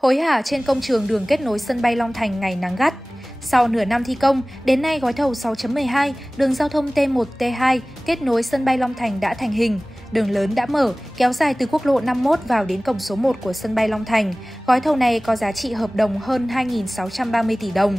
Hối hả trên công trường đường kết nối sân bay Long Thành ngày nắng gắt. Sau nửa năm thi công, đến nay gói thầu 6.12, đường giao thông T1, T2 kết nối sân bay Long Thành đã thành hình. Đường lớn đã mở, kéo dài từ quốc lộ 51 vào đến cổng số 1 của sân bay Long Thành. Gói thầu này có giá trị hợp đồng hơn 2.630 tỷ đồng.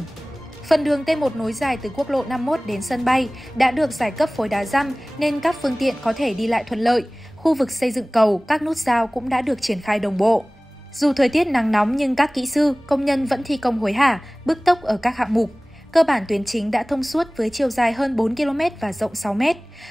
Phần đường T1 nối dài từ quốc lộ 51 đến sân bay đã được giải cấp phối đá răm nên các phương tiện có thể đi lại thuận lợi. Khu vực xây dựng cầu, các nút giao cũng đã được triển khai đồng bộ. Dù thời tiết nắng nóng nhưng các kỹ sư, công nhân vẫn thi công hối hả, bức tốc ở các hạng mục. Cơ bản tuyến chính đã thông suốt với chiều dài hơn 4 km và rộng 6 m.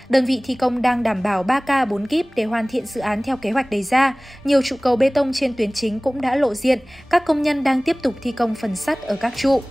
Đơn vị thi công đang đảm bảo 3K 4 kíp để hoàn thiện dự án theo kế hoạch đề ra. Nhiều trụ cầu bê tông trên tuyến chính cũng đã lộ diện, các công nhân đang tiếp tục thi công phần sắt ở các trụ.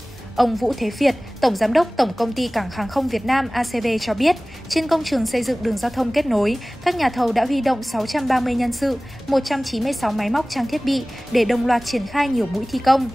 Ông Vũ Thế Việt, Tổng Giám đốc Tổng Công ty Cảng Hàng không Việt Nam ACV cho biết, trên công trường xây dựng đường giao thông kết nối, các nhà thầu đã huy động 630 nhân sự, 196 máy móc trang thiết bị để đồng loạt triển khai nhiều mũi thi công.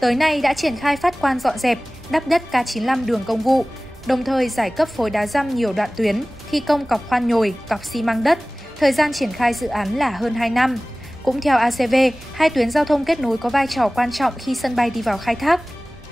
Tới nay đã triển khai phát quan dọn dẹp, đắp đất K95 đường công vụ, đồng thời giải cấp phối đá răm nhiều đoạn tuyến, thi công cọc khoan nhồi, cọc xi măng đất. Thời gian triển khai dự án là hơn 2 năm. Cũng theo ACV, hai tuyến giao thông kết nối có vai trò quan trọng khi sân bay đi vào khai thác.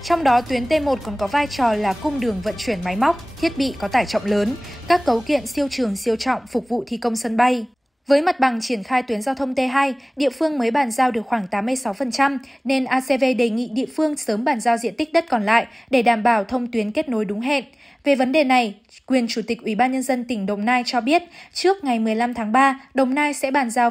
Trong đó, tuyến T1 còn có vai trò là cung đường vận chuyển máy móc, thiết bị có tải trọng lớn, các cấu kiện siêu trường siêu trọng phục vụ thi công sân bay. Với mặt bằng triển khai tuyến giao thông T2, địa phương mới bàn giao được khoảng 86%, nên ACV đề nghị địa phương sớm bàn giao diện tích đất còn lại để đảm bảo thông tuyến kết nối đúng hẹn. Về vấn đề này, quyền Chủ tịch Ủy ban Nhân dân tỉnh Đồng Nai cho biết, trước ngày 15 tháng 3, Đồng Nai sẽ bàn giao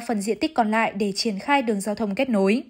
phần diện tích còn lại để triển khai đường giao thông kết nối.